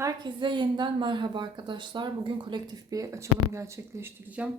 Herkese yeniden merhaba arkadaşlar. Bugün kolektif bir açılım gerçekleştireceğim.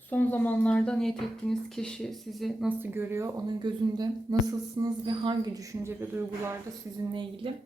Son zamanlarda niyet ettiğiniz kişi sizi nasıl görüyor, onun gözünde nasılsınız ve hangi düşünce ve duygularda sizinle ilgili.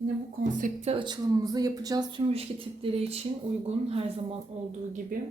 Yine bu konsepte açılımımızı yapacağız. Tüm ilişki tipleri için uygun her zaman olduğu gibi.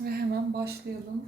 Ve hemen başlayalım.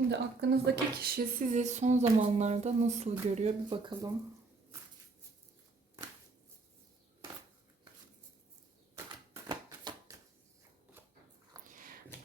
Şimdi aklınızdaki kişi sizi son zamanlarda nasıl görüyor bir bakalım.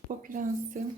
Kupa prensi.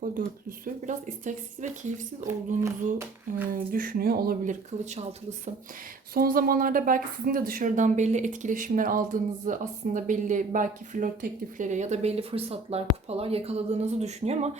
Kupa dörtlüsü. Biraz isteksiz ve keyifsiz olduğunuzu e, düşünüyor olabilir. Kılıç altılısı. Son zamanlarda belki sizin de dışarıdan belli etkileşimler aldığınızı aslında belli belki flört teklifleri ya da belli fırsatlar, kupalar yakaladığınızı düşünüyor ama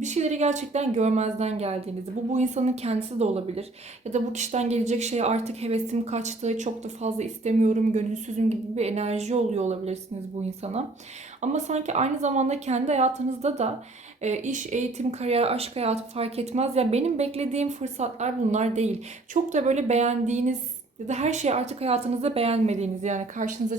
bir şeyleri gerçekten görmezden geldiğinizi, bu bu insanın kendisi de olabilir. Ya da bu kişiden gelecek şeye artık hevesim kaçtı, çok da fazla istemiyorum, gönülsüzüm gibi bir enerji oluyor olabilirsiniz bu insana. Ama sanki aynı zamanda kendi hayatınızda da e, iş, eğitim, kariyer, aşk hayatı fark etmez. Ya benim beklediğim fırsatlar bunlar değil. Çok da böyle beğendiğiniz ya da her şeyi artık hayatınızda beğenmediğiniz yani karşınıza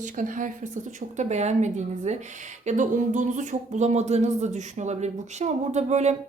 çıkan her fırsatı çok da beğenmediğinizi ya da umduğunuzu çok bulamadığınızı da düşünüyor olabilir bu kişi. Ama burada böyle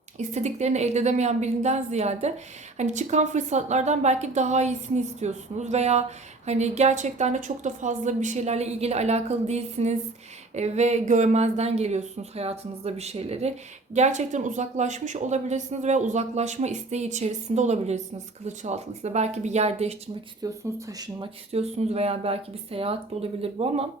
istediklerini elde edemeyen birinden ziyade hani çıkan fırsatlardan belki daha iyisini istiyorsunuz veya hani gerçekten de çok da fazla bir şeylerle ilgili alakalı değilsiniz e, ve görmezden geliyorsunuz hayatınızda bir şeyleri. Gerçekten uzaklaşmış olabilirsiniz veya uzaklaşma isteği içerisinde olabilirsiniz kılıç altılıysa. Belki bir yer değiştirmek istiyorsunuz, taşınmak istiyorsunuz veya belki bir seyahat de olabilir bu ama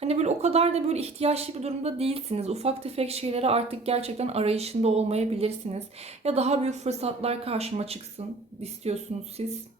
Hani böyle o kadar da böyle ihtiyaçlı bir durumda değilsiniz. Ufak tefek şeylere artık gerçekten arayışında olmayabilirsiniz. Ya daha büyük fırsatlar karşıma çıksın istiyorsunuz siz.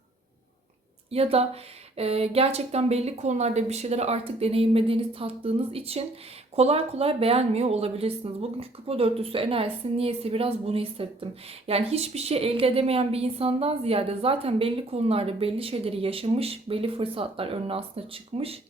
Ya da e, gerçekten belli konularda bir şeyleri artık deneyimlediğiniz, tattığınız için kolay kolay beğenmiyor olabilirsiniz. Bugünkü kupa dörtlüsü enerjisi niyeyse biraz bunu hissettim. Yani hiçbir şey elde edemeyen bir insandan ziyade zaten belli konularda belli şeyleri yaşamış, belli fırsatlar önüne aslında çıkmış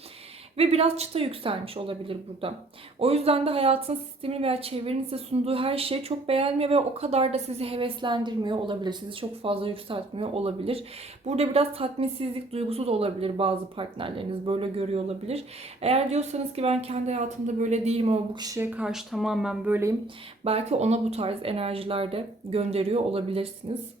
ve biraz çıta yükselmiş olabilir burada. O yüzden de hayatın sistemi veya çevrenize sunduğu her şeyi çok beğenmiyor ve o kadar da sizi heveslendirmiyor olabilir. Sizi çok fazla yükseltmiyor olabilir. Burada biraz tatminsizlik duygusu da olabilir bazı partnerleriniz böyle görüyor olabilir. Eğer diyorsanız ki ben kendi hayatımda böyle değilim ama bu kişiye karşı tamamen böyleyim. Belki ona bu tarz enerjilerde gönderiyor olabilirsiniz.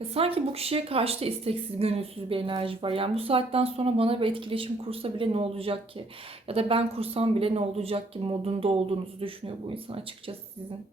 Ya sanki bu kişiye karşı da isteksiz, gönülsüz bir enerji var. Yani bu saatten sonra bana bir etkileşim kursa bile ne olacak ki? Ya da ben kursam bile ne olacak ki modunda olduğunuzu düşünüyor bu insan açıkçası sizin.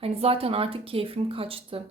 Hani zaten artık keyfim kaçtı.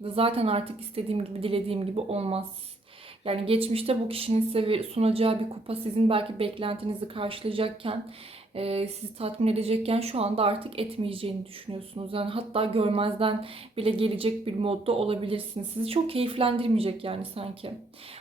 Zaten artık istediğim gibi, dilediğim gibi olmaz. Yani geçmişte bu kişinin size sunacağı bir kupa sizin belki beklentinizi karşılayacakken e, sizi tatmin edecekken şu anda artık etmeyeceğini düşünüyorsunuz. Yani hatta görmezden bile gelecek bir modda olabilirsiniz. Sizi çok keyiflendirmeyecek yani sanki.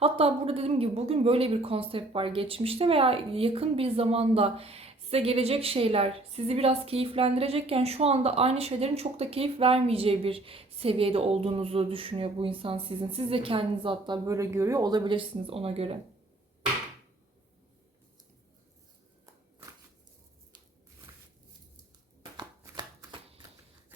Hatta burada dediğim gibi bugün böyle bir konsept var geçmişte veya yakın bir zamanda size gelecek şeyler sizi biraz keyiflendirecekken şu anda aynı şeylerin çok da keyif vermeyeceği bir seviyede olduğunuzu düşünüyor bu insan sizin. Siz de kendinizi hatta böyle görüyor olabilirsiniz ona göre.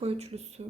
Kupa üçlüsü.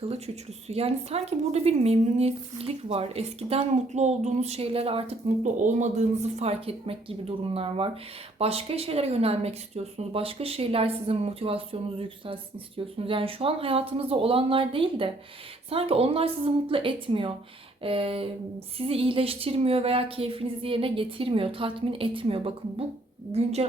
Kılıç üçlüsü. Yani sanki burada bir memnuniyetsizlik var. Eskiden mutlu olduğunuz şeylere artık mutlu olmadığınızı fark etmek gibi durumlar var. Başka şeylere yönelmek istiyorsunuz. Başka şeyler sizin motivasyonunuzu yükselsin istiyorsunuz. Yani şu an hayatınızda olanlar değil de sanki onlar sizi mutlu etmiyor. Ee, sizi iyileştirmiyor veya keyfinizi yerine getirmiyor, tatmin etmiyor. Bakın bu güncel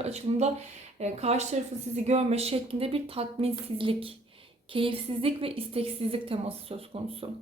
açılımda karşı tarafın sizi görme şeklinde bir tatminsizlik, keyifsizlik ve isteksizlik teması söz konusu.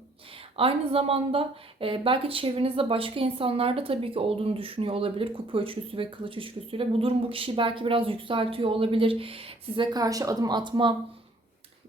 Aynı zamanda e, belki çevrenizde başka insanlarda tabii ki olduğunu düşünüyor olabilir. Kupa üçlüsü ve kılıç üçlüsüyle. Bu durum bu kişiyi belki biraz yükseltiyor olabilir. Size karşı adım atma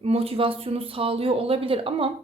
motivasyonu sağlıyor olabilir ama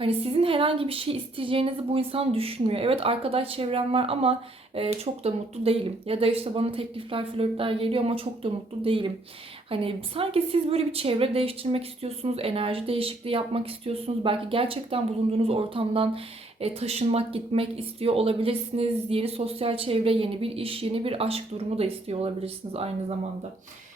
Hani sizin herhangi bir şey isteyeceğinizi bu insan düşünmüyor. Evet arkadaş çevrem var ama e, çok da mutlu değilim. Ya da işte bana teklifler, flörtler geliyor ama çok da mutlu değilim. Hani sanki siz böyle bir çevre değiştirmek istiyorsunuz, enerji değişikliği yapmak istiyorsunuz. Belki gerçekten bulunduğunuz ortamdan e, taşınmak, gitmek istiyor olabilirsiniz. Yeni sosyal çevre, yeni bir iş, yeni bir aşk durumu da istiyor olabilirsiniz aynı zamanda.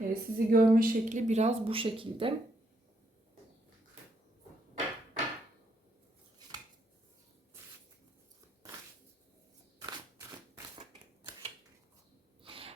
E, sizi görme şekli biraz bu şekilde.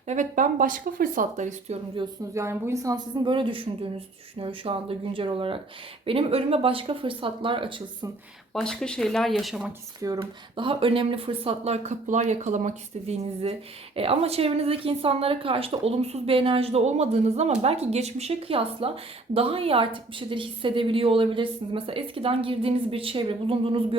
Evet ben başka fırsatlar istiyorum diyorsunuz. Yani bu insan sizin böyle düşündüğünüzü düşünüyor şu anda güncel olarak. Benim önüme başka fırsatlar açılsın. Başka şeyler yaşamak istiyorum. Daha önemli fırsatlar, kapılar yakalamak istediğinizi. E, ama çevrenizdeki insanlara karşı da olumsuz bir enerjide olmadığınız ama belki geçmişe kıyasla daha iyi artık bir şeyleri hissedebiliyor olabilirsiniz. Mesela eskiden girdiğiniz bir çevre, bulunduğunuz bir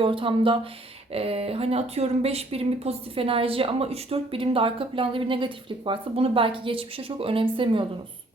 ortamda ee, hani atıyorum 5 birim bir pozitif enerji ama 3-4 birimde arka planda bir negatiflik varsa bunu belki geçmişe çok önemsemiyordunuz.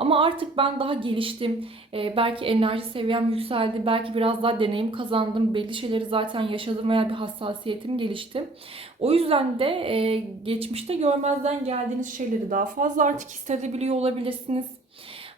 Ama artık ben daha geliştim. Ee, belki enerji seviyem yükseldi. Belki biraz daha deneyim kazandım. Belli şeyleri zaten yaşadım veya bir hassasiyetim gelişti. O yüzden de e, geçmişte görmezden geldiğiniz şeyleri daha fazla artık hissedebiliyor olabilirsiniz.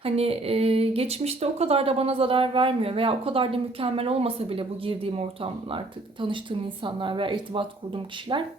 Hani e, geçmişte o kadar da bana zarar vermiyor veya o kadar da mükemmel olmasa bile bu girdiğim ortamlar, tanıştığım insanlar veya irtibat kurduğum kişiler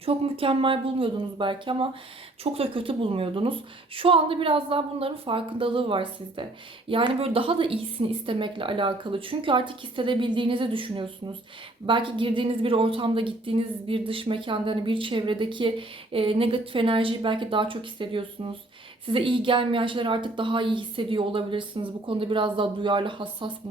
çok mükemmel bulmuyordunuz belki ama çok da kötü bulmuyordunuz. Şu anda biraz daha bunların farkındalığı var sizde. Yani böyle daha da iyisini istemekle alakalı. Çünkü artık hissedebildiğinizi düşünüyorsunuz. Belki girdiğiniz bir ortamda, gittiğiniz bir dış mekanda, hani bir çevredeki e, negatif enerjiyi belki daha çok hissediyorsunuz. Size iyi gelmeyen şeyler artık daha iyi hissediyor olabilirsiniz. Bu konuda biraz daha duyarlı, hassas bir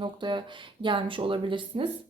noktaya gelmiş olabilirsiniz.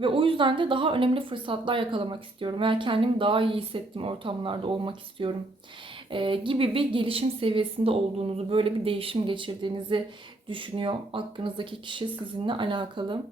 Ve o yüzden de daha önemli fırsatlar yakalamak istiyorum. Veya kendimi daha iyi hissettiğim ortamlarda olmak istiyorum. Ee, gibi bir gelişim seviyesinde olduğunuzu, böyle bir değişim geçirdiğinizi düşünüyor. Aklınızdaki kişi sizinle alakalı.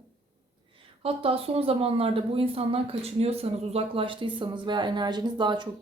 Hatta son zamanlarda bu insanlar kaçınıyorsanız, uzaklaştıysanız veya enerjiniz daha çok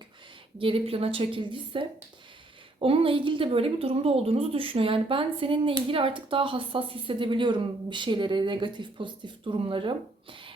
geri plana çekildiyse onunla ilgili de böyle bir durumda olduğunuzu düşünüyor. Yani ben seninle ilgili artık daha hassas hissedebiliyorum bir şeyleri, negatif, pozitif durumları.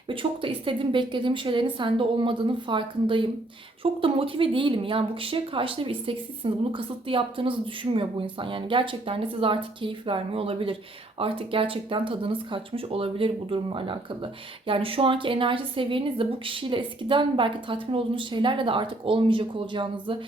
Ve çok da istediğim, beklediğim şeylerin sende olmadığının farkındayım. Çok da motive değilim. Yani bu kişiye karşı da bir isteksizsiniz. Bunu kasıtlı yaptığınızı düşünmüyor bu insan. Yani gerçekten de size artık keyif vermiyor olabilir. Artık gerçekten tadınız kaçmış olabilir bu durumla alakalı. Yani şu anki enerji seviyenizde bu kişiyle eskiden belki tatmin olduğunuz şeylerle de artık olmayacak olacağınızı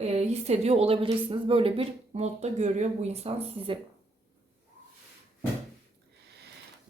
e, hissediyor olabilirsiniz. Böyle bir modda görüyor bu insan sizi.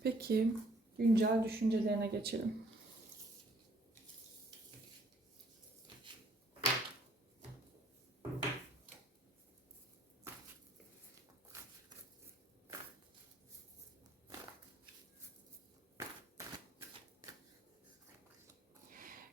Peki güncel düşüncelerine geçelim.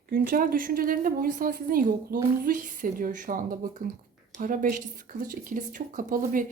Güncel düşüncelerinde bu insan sizin yokluğunuzu hissediyor şu anda. Bakın para beşlisi, kılıç ikilisi çok kapalı bir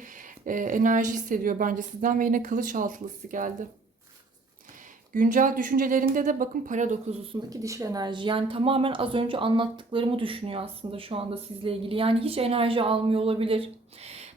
e, enerji hissediyor bence sizden ve yine kılıç altılısı geldi. Güncel düşüncelerinde de bakın para dokuzlusundaki dişil enerji. Yani tamamen az önce anlattıklarımı düşünüyor aslında şu anda sizle ilgili. Yani hiç enerji almıyor olabilir.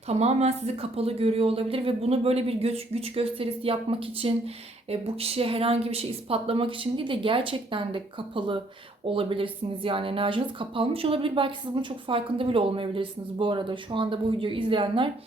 Tamamen sizi kapalı görüyor olabilir ve bunu böyle bir güç, güç gösterisi yapmak için e, bu kişiye herhangi bir şey ispatlamak için değil de gerçekten de kapalı olabilirsiniz. Yani enerjiniz kapanmış olabilir. Belki siz bunun çok farkında bile olmayabilirsiniz bu arada. Şu anda bu videoyu izleyenler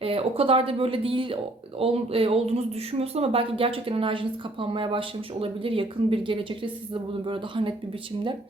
e, o kadar da böyle değil ol, e, olduğunuzu düşünmüyorsunuz ama belki gerçekten enerjiniz kapanmaya başlamış olabilir. Yakın bir gelecekte siz de bunu böyle daha net bir biçimde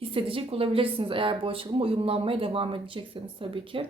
hissedecek olabilirsiniz eğer bu açılıma uyumlanmaya devam edecekseniz tabii ki.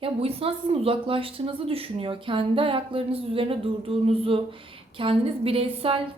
Ya bu insan sizin uzaklaştığınızı düşünüyor. Kendi ayaklarınız üzerine durduğunuzu, kendiniz bireysel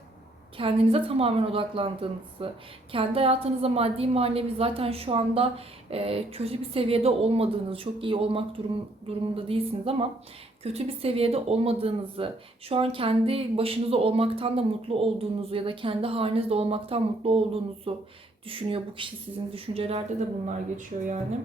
kendinize tamamen odaklandığınızı, kendi hayatınızda maddi manevi zaten şu anda e, kötü bir seviyede olmadığınızı, çok iyi olmak durum, durumunda değilsiniz ama kötü bir seviyede olmadığınızı, şu an kendi başınıza olmaktan da mutlu olduğunuzu ya da kendi halinizde olmaktan mutlu olduğunuzu düşünüyor bu kişi sizin düşüncelerde de bunlar geçiyor yani.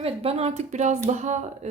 Evet ben artık biraz daha e,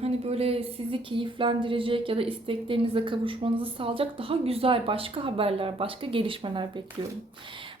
hani böyle sizi keyiflendirecek ya da isteklerinize kavuşmanızı sağlayacak daha güzel başka haberler, başka gelişmeler bekliyorum.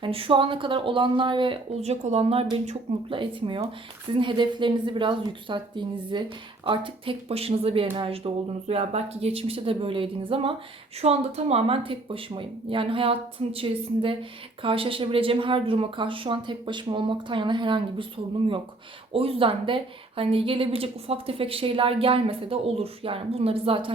Hani şu ana kadar olanlar ve olacak olanlar beni çok mutlu etmiyor. Sizin hedeflerinizi biraz yükselttiğinizi, artık tek başınıza bir enerjide olduğunuzu ya belki geçmişte de böyleydiniz ama şu anda tamamen tek başımayım. Yani hayatın içerisinde karşılaşabileceğim her duruma karşı şu an tek başıma olmaktan yana herhangi bir sorunum yok. O yüzden de hani gelebilecek ufak tefek şeyler gelmese de olur. Yani bunları zaten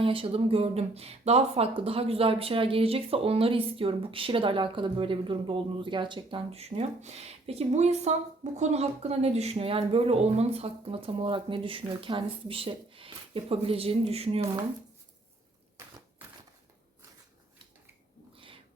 yaşadım, gördüm. Daha farklı, daha güzel bir şeyler gelecekse onları istiyorum. Bu kişiyle de alakalı böyle bir durumda olduğunuzu gerçekten düşünüyor. Peki bu insan bu konu hakkında ne düşünüyor? Yani böyle olmanız hakkında tam olarak ne düşünüyor? Kendisi bir şey yapabileceğini düşünüyor mu?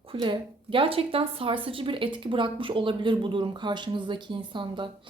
Kule. Gerçekten sarsıcı bir etki bırakmış olabilir bu durum karşınızdaki insanda.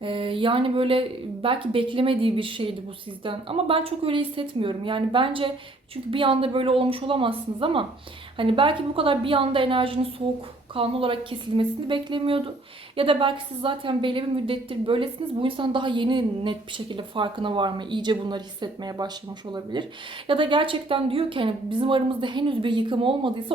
Ee, yani böyle belki beklemediği bir şeydi bu sizden. Ama ben çok öyle hissetmiyorum. Yani bence çünkü bir anda böyle olmuş olamazsınız ama hani belki bu kadar bir anda enerjinin soğuk kanlı olarak kesilmesini beklemiyordu. Ya da belki siz zaten belli bir müddettir böylesiniz. Bu insan daha yeni net bir şekilde farkına varmaya, iyice bunları hissetmeye başlamış olabilir. Ya da gerçekten diyor ki hani bizim aramızda henüz bir yıkım olmadıysa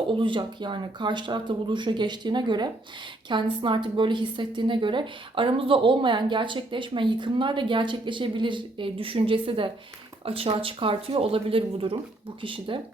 olacak. Yani karşı tarafta bu duruşa geçtiğine göre, kendisini artık böyle hissettiğine göre aramızda olmayan, gerçekleşmeyen yıkımlar da gerçekleşebilir e, düşüncesi de açığa çıkartıyor olabilir bu durum bu kişide.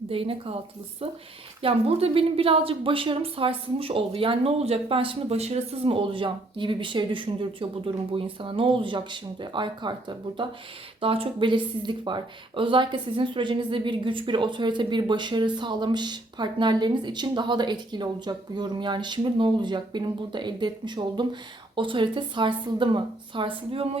Değnek altılısı. Yani burada benim birazcık başarım sarsılmış oldu. Yani ne olacak ben şimdi başarısız mı olacağım gibi bir şey düşündürtüyor bu durum bu insana. Ne olacak şimdi? Ay kartı burada daha çok belirsizlik var. Özellikle sizin sürecinizde bir güç, bir otorite, bir başarı sağlamış partnerleriniz için daha da etkili olacak bu yorum. Yani şimdi ne olacak? Benim burada elde etmiş olduğum otorite sarsıldı mı? Sarsılıyor mu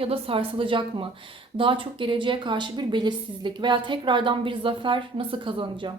ya da sarsılacak mı? Daha çok geleceğe karşı bir belirsizlik veya tekrardan bir zafer nasıl kazanacağım?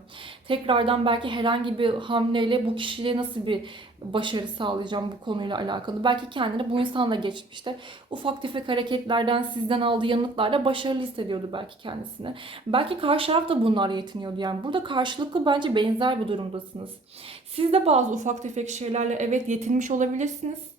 Tekrardan belki herhangi bir hamleyle bu kişiliğe nasıl bir başarı sağlayacağım bu konuyla alakalı. Belki kendini bu insanla geçmişte ufak tefek hareketlerden sizden aldığı yanıtlarla başarılı hissediyordu belki kendisini. Belki karşı taraf da bunlarla yetiniyordu. Yani burada karşılıklı bence benzer bir durumdasınız. Siz de bazı ufak tefek şeylerle evet yetinmiş olabilirsiniz.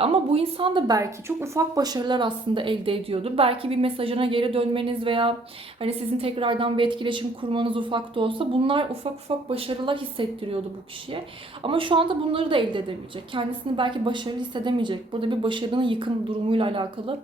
Ama bu insan da belki çok ufak başarılar aslında elde ediyordu. Belki bir mesajına geri dönmeniz veya hani sizin tekrardan bir etkileşim kurmanız ufak da olsa bunlar ufak ufak başarılar hissettiriyordu bu kişiye. Ama şu anda bunları da elde edebilecek. Kendisini belki başarılı hissedemeyecek. Burada bir başarının yıkım durumuyla alakalı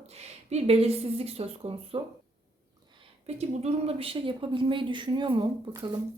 bir belirsizlik söz konusu. Peki bu durumda bir şey yapabilmeyi düşünüyor mu? Bakalım.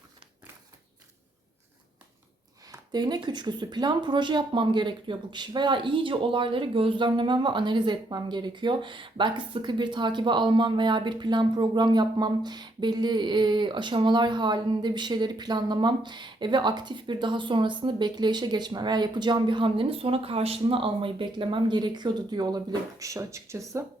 Değnek üçlüsü plan proje yapmam gerekiyor bu kişi veya iyice olayları gözlemlemem ve analiz etmem gerekiyor. Belki sıkı bir takibe almam veya bir plan program yapmam, belli e, aşamalar halinde bir şeyleri planlamam e, ve aktif bir daha sonrasında bekleyişe geçmem veya yapacağım bir hamlenin sonra karşılığını almayı beklemem gerekiyordu diyor olabilir bu kişi açıkçası.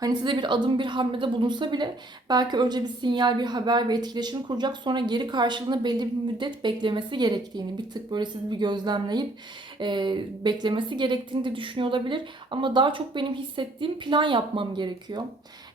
Hani size bir adım bir hamlede bulunsa bile belki önce bir sinyal, bir haber, bir etkileşim kuracak. Sonra geri karşılığında belli bir müddet beklemesi gerektiğini, bir tık böyle sizi bir gözlemleyip e, beklemesi gerektiğini de düşünüyor olabilir. Ama daha çok benim hissettiğim plan yapmam gerekiyor.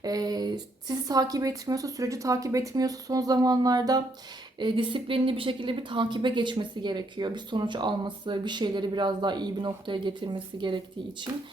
E, sizi takip etmiyorsa, süreci takip etmiyorsa son zamanlarda e, disiplinli bir şekilde bir takibe geçmesi gerekiyor. Bir sonuç alması, bir şeyleri biraz daha iyi bir noktaya getirmesi gerektiği için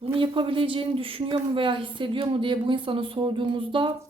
bunu yapabileceğini düşünüyor mu veya hissediyor mu diye bu insana sorduğumuzda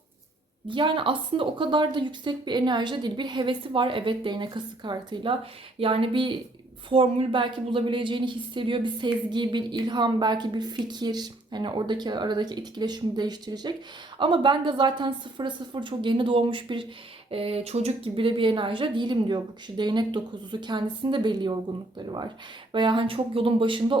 yani aslında o kadar da yüksek bir enerji değil. Bir hevesi var evet değnek kartıyla. Yani bir formül belki bulabileceğini hissediyor. Bir sezgi, bir ilham, belki bir fikir. Hani oradaki aradaki etkileşimi değiştirecek. Ama ben de zaten sıfıra sıfır çok yeni doğmuş bir e, çocuk gibi bir enerji değilim diyor bu kişi. Değnek dokuzusu kendisinde belli yorgunlukları var. Veya hani çok yolun başında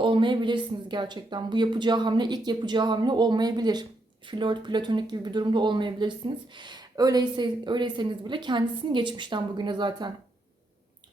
olmayabilirsiniz gerçekten. Bu yapacağı hamle ilk yapacağı hamle olmayabilir. Flört, platonik gibi bir durumda olmayabilirsiniz. Öyleyse, öyleyseniz bile kendisini geçmişten bugüne zaten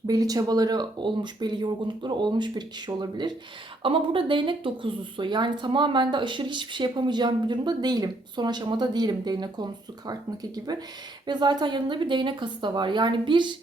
belli çabaları olmuş, belli yorgunlukları olmuş bir kişi olabilir. Ama burada değnek dokuzlusu yani tamamen de aşırı hiçbir şey yapamayacağım bir durumda değilim. Son aşamada değilim değnek konusu kartındaki gibi. Ve zaten yanında bir değnek ası da var. Yani bir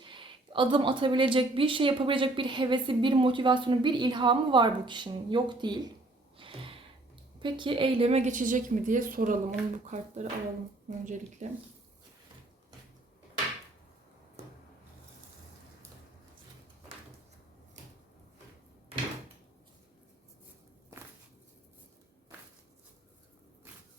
adım atabilecek, bir şey yapabilecek bir hevesi, bir motivasyonu, bir ilhamı var bu kişinin. Yok değil. Peki eyleme geçecek mi diye soralım. Onu bu kartları alalım öncelikle.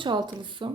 Kılıç altılısı.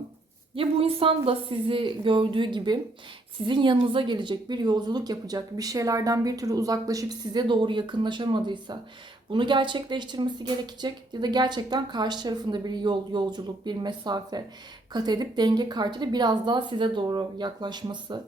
Ya bu insan da sizi gördüğü gibi sizin yanınıza gelecek, bir yolculuk yapacak, bir şeylerden bir türlü uzaklaşıp size doğru yakınlaşamadıysa bunu gerçekleştirmesi gerekecek ya da gerçekten karşı tarafında bir yol, yolculuk, bir mesafe kat edip denge kartıyla biraz daha size doğru yaklaşması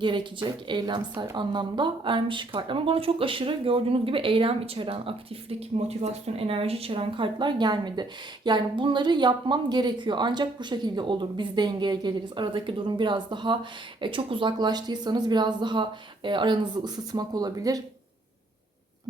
gerekecek eylemsel anlamda ermiş kart. Ama bana çok aşırı gördüğünüz gibi eylem içeren, aktiflik, motivasyon, enerji içeren kartlar gelmedi. Yani bunları yapmam gerekiyor. Ancak bu şekilde olur. Biz dengeye geliriz. Aradaki durum biraz daha e, çok uzaklaştıysanız biraz daha e, aranızı ısıtmak olabilir.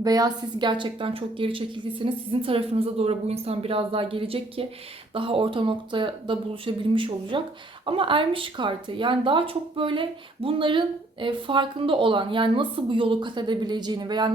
Veya siz gerçekten çok geri çekildiyseniz sizin tarafınıza doğru bu insan biraz daha gelecek ki daha orta noktada buluşabilmiş olacak. Ama ermiş kartı yani daha çok böyle bunların e, farkında olan yani nasıl bu yolu kat edebileceğini veya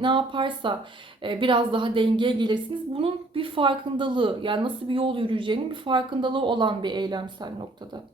ne, yaparsa e, biraz daha dengeye gelirsiniz. Bunun bir farkındalığı yani nasıl bir yol yürüyeceğinin bir farkındalığı olan bir eylemsel noktada.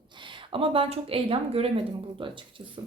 Ama ben çok eylem göremedim burada açıkçası.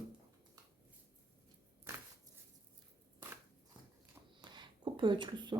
Üçlüsü.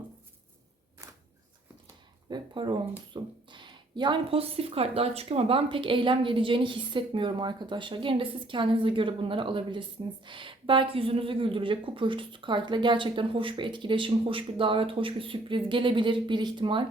Ve para olmuşsu. Yani pozitif kartlar çıkıyor ama ben pek eylem geleceğini hissetmiyorum arkadaşlar. Gene de siz kendinize göre bunları alabilirsiniz. Belki yüzünüzü güldürecek kupa üçlüsü kartıyla gerçekten hoş bir etkileşim, hoş bir davet, hoş bir sürpriz gelebilir bir ihtimal.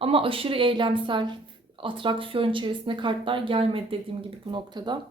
Ama aşırı eylemsel, atraksiyon içerisinde kartlar gelmedi dediğim gibi bu noktada.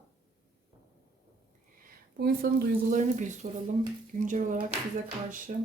Bu insanın duygularını bir soralım. Güncel olarak size karşı.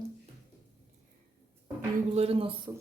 Duyguları nasıl?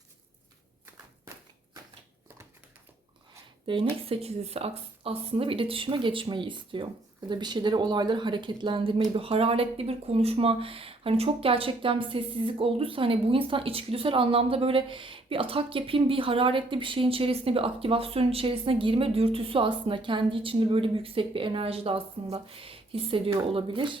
Değnek sekizlisi aslında bir iletişime geçmeyi istiyor. Ya da bir şeyleri, olayları hareketlendirmeyi, bir hararetli bir konuşma. Hani çok gerçekten bir sessizlik olduysa hani bu insan içgüdüsel anlamda böyle bir atak yapayım, bir hararetli bir şeyin içerisine, bir aktivasyon içerisine girme dürtüsü aslında. Kendi içinde böyle bir yüksek bir enerji de aslında hissediyor olabilir.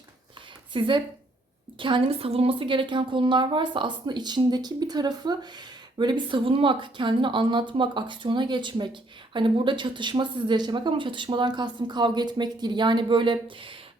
Size kendini savunması gereken konular varsa aslında içindeki bir tarafı böyle bir savunmak, kendini anlatmak, aksiyona geçmek. Hani burada çatışma sizde yaşamak ama çatışmadan kastım kavga etmek değil. Yani böyle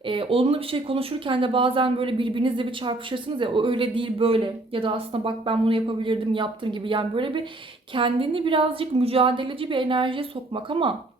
e, olumlu bir şey konuşurken de bazen böyle birbirinizle bir çarpışırsınız ya o öyle değil böyle ya da aslında bak ben bunu yapabilirdim yaptım gibi yani böyle bir kendini birazcık mücadeleci bir enerjiye sokmak ama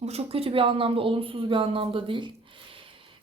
bu çok kötü bir anlamda olumsuz bir anlamda değil.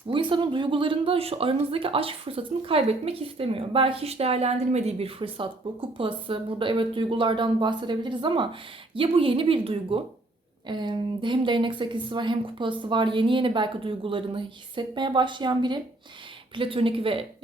Bu insanın duygularında şu aranızdaki aşk fırsatını kaybetmek istemiyor. Belki hiç değerlendirmediği bir fırsat bu. Kupası. Burada evet duygulardan bahsedebiliriz ama ya bu yeni bir duygu hem değnek sekizisi var hem kupası var. Yeni yeni belki duygularını hissetmeye başlayan biri. Platonik ve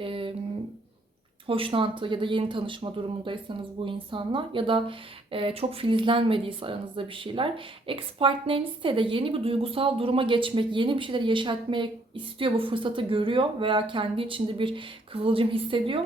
hoşlantı ya da yeni tanışma durumundaysanız bu insanla ya da e, çok filizlenmediyse aranızda bir şeyler. Ex partneriniz de yeni bir duygusal duruma geçmek, yeni bir şeyler yaşatmaya istiyor. Bu fırsatı görüyor veya kendi içinde bir kıvılcım hissediyor.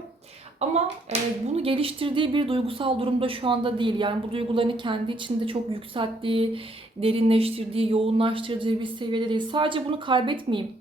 Ama e, bunu geliştirdiği bir duygusal durumda şu anda değil. Yani bu duygularını kendi içinde çok yükselttiği, derinleştirdiği, yoğunlaştırdığı bir seviyede değil. Sadece bunu kaybetmeyeyim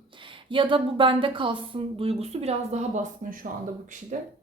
ya da bu bende kalsın duygusu biraz daha baskın şu anda bu kişide.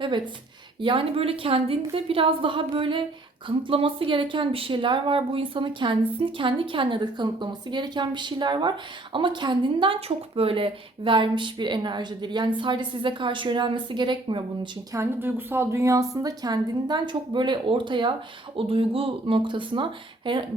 Evet. Yani böyle kendinde biraz daha böyle kanıtlaması gereken bir şeyler var. Bu insanın kendisini kendi kendine de kanıtlaması gereken bir şeyler var. Ama kendinden çok böyle vermiş bir enerjidir. Yani sadece size karşı yönelmesi gerekmiyor bunun için. Kendi duygusal dünyasında kendinden çok böyle ortaya o duygu noktasına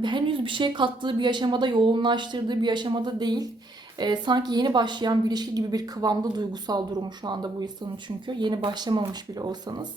henüz bir şey kattığı bir yaşamada, yoğunlaştırdığı bir yaşamada değil e, sanki yeni başlayan bir ilişki gibi bir kıvamda duygusal durumu şu anda bu insanın çünkü. Yeni başlamamış bile olsanız.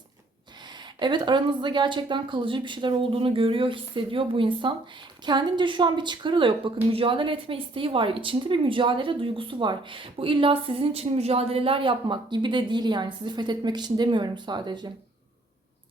Evet aranızda gerçekten kalıcı bir şeyler olduğunu görüyor, hissediyor bu insan. Kendince şu an bir çıkarı da yok. Bakın mücadele etme isteği var. İçinde bir mücadele duygusu var. Bu illa sizin için mücadeleler yapmak gibi de değil yani. Sizi fethetmek için demiyorum sadece.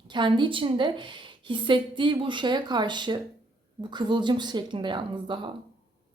Kendi içinde hissettiği bu şeye karşı bu kıvılcım şeklinde yalnız daha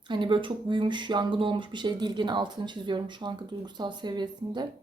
Hani böyle çok büyümüş, yangın olmuş bir şey değil. Yine altını çiziyorum şu anki duygusal seviyesinde.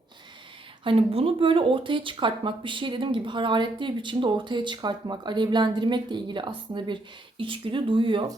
Hani bunu böyle ortaya çıkartmak, bir şey dediğim gibi hararetli bir biçimde ortaya çıkartmak, alevlendirmekle ilgili aslında bir içgüdü duyuyor.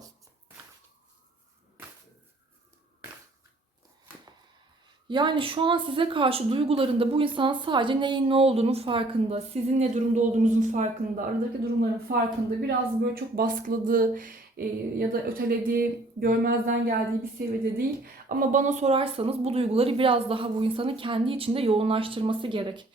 Yani şu an size karşı duygularında bu insan sadece neyin ne olduğunun farkında. Sizin ne durumda olduğunuzun farkında. Aradaki durumların farkında. Biraz böyle çok baskıladığı e, ya da ötelediği, görmezden geldiği bir seviyede değil. Ama bana sorarsanız bu duyguları biraz daha bu insanın kendi içinde yoğunlaştırması gerek.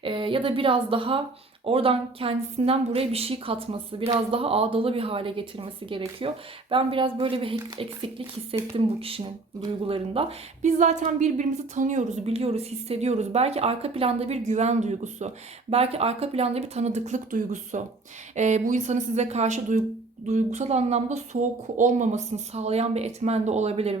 Ee, ya da biraz daha oradan kendisinden buraya bir şey katması, biraz daha ağdalı bir hale getirmesi gerekiyor. Ben biraz böyle bir eksiklik hissettim bu kişinin duygularında. Biz zaten birbirimizi tanıyoruz, biliyoruz, hissediyoruz. Belki arka planda bir güven duygusu, belki arka planda bir tanıdıklık duygusu. Ee, bu insanın size karşı duygu duygusal anlamda soğuk olmamasını sağlayan bir etmen de olabilir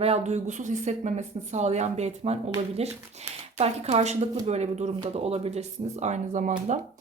veya duygusuz hissetmemesini sağlayan bir etmen olabilir. Belki karşılıklı böyle bir durumda da olabilirsiniz aynı zamanda.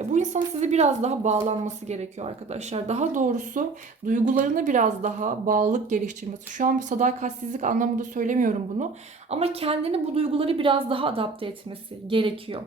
E, bu insanın size biraz daha bağlanması gerekiyor arkadaşlar. Daha doğrusu duygularını biraz daha bağlılık geliştirmesi. Şu an sadakatsizlik anlamında söylemiyorum bunu. Ama kendini bu duyguları biraz daha adapte etmesi gerekiyor.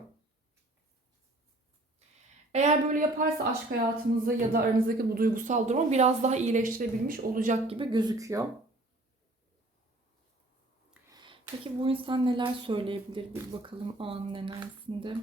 Eğer böyle yaparsa aşk hayatınızı ya da aranızdaki bu duygusal durumu biraz daha iyileştirebilmiş olacak gibi gözüküyor. Peki bu insan neler söyleyebilir bir bakalım anın enerjisinde.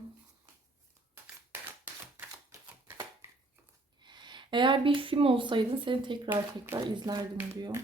Eğer bir film olsaydın seni tekrar tekrar izlerdim diyor.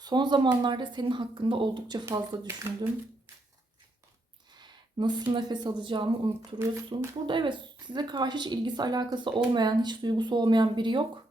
Son zamanlarda senin hakkında oldukça fazla düşündüm. Nasıl nefes alacağımı unutturuyorsun. Burada evet size karşı hiç ilgisi alakası olmayan, hiç duygusu olmayan biri yok.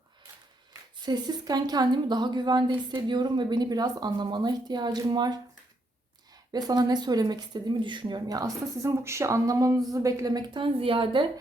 Sessizken kendimi daha güvende hissediyorum ve beni biraz anlamana ihtiyacım var. Ve sana ne söylemek istediğimi düşünüyorum. Ya aslında sizin bu kişiyi anlamanızı beklemekten ziyade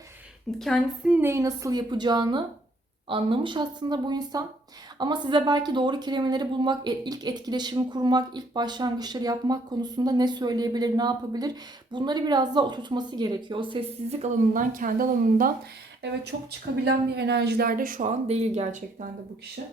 kendisinin neyi nasıl yapacağını anlamış aslında bu insan. Ama size belki doğru kelimeleri bulmak, e, ilk etkileşimi kurmak, ilk başlangıçları yapmak konusunda ne söyleyebilir, ne yapabilir? Bunları biraz daha oturtması gerekiyor. O sessizlik alanından, kendi alanından evet çok çıkabilen bir enerjilerde şu an değil gerçekten de bu kişi.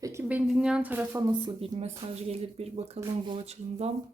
Peki beni dinleyen tarafa nasıl bir mesaj gelir bir bakalım bu açılımdan.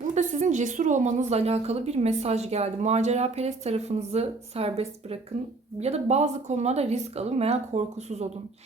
Burada sizin cesur olmanızla alakalı bir mesaj geldi. Macera perest tarafınızı serbest bırakın ya da bazı konularda risk alın veya korkusuz olun.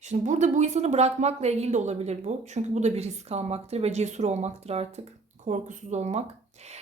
Şimdi burada bu insanı bırakmakla ilgili de olabilir bu. Çünkü bu da bir risk almaktır ve cesur olmaktır artık. Korkusuz olmak.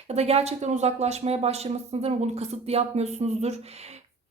Ya da gerçekten uzaklaşmaya başlamasınızdır ama bunu kasıtlı yapmıyorsunuzdur.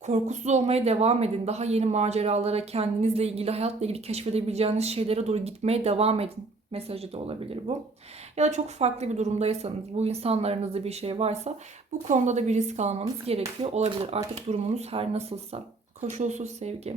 Korkusuz olmaya devam edin. Daha yeni maceralara, kendinizle ilgili, hayatla ilgili keşfedebileceğiniz şeylere doğru gitmeye devam edin mesajı da olabilir bu. Ya da çok farklı bir durumdaysanız, bu insanlarınızda bir şey varsa bu konuda da bir risk almanız gerekiyor olabilir. Artık durumunuz her nasılsa. Koşulsuz sevgi.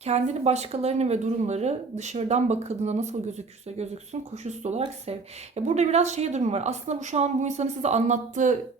Kendini başkalarını ve durumları dışarıdan bakıldığında nasıl gözükürse gözüksün koşulsuz olarak sev. Ya burada biraz şey durum var. Aslında bu şu an bu insanın size anlattığı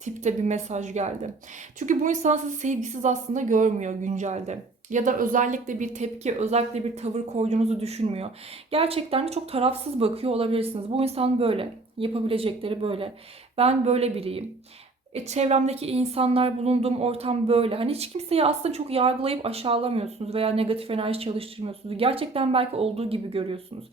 tipte bir mesaj geldi. Çünkü bu insan sizi sevgisiz aslında görmüyor güncelde ya da özellikle bir tepki, özellikle bir tavır koyduğunuzu düşünmüyor. Gerçekten de çok tarafsız bakıyor olabilirsiniz. Bu insan böyle. Yapabilecekleri böyle. Ben böyle biriyim. E, çevremdeki insanlar, bulunduğum ortam böyle. Hani hiç kimseyi aslında çok yargılayıp aşağılamıyorsunuz veya negatif enerji çalıştırmıyorsunuz. Gerçekten belki olduğu gibi görüyorsunuz.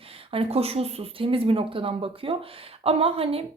Hani koşulsuz, temiz bir noktadan bakıyor. Ama hani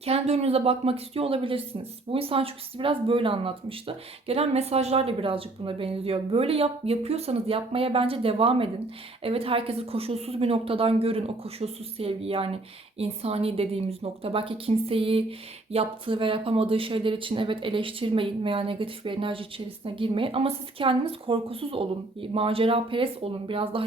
kendi önünüze bakmak istiyor olabilirsiniz. Bu insan çünkü sizi biraz böyle anlatmıştı. Gelen mesajlar da birazcık buna benziyor. Böyle yap, yapıyorsanız yapmaya bence devam edin. Evet herkesi koşulsuz bir noktadan görün. O koşulsuz sevgi yani insani dediğimiz nokta. Belki kimseyi yaptığı ve yapamadığı şeyler için evet eleştirmeyin veya negatif bir enerji içerisine girmeyin. Ama siz kendiniz korkusuz olun. Macera peres olun. Biraz daha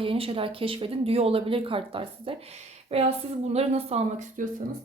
yeni şeyler keşfedin diyor olabilir kartlar size. Veya siz bunları nasıl almak istiyorsanız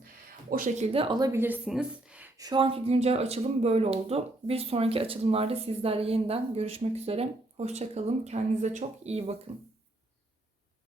o şekilde alabilirsiniz. Şu anki güncel açılım böyle oldu. Bir sonraki açılımlarda sizlerle yeniden görüşmek üzere. Hoşçakalın. Kendinize çok iyi bakın.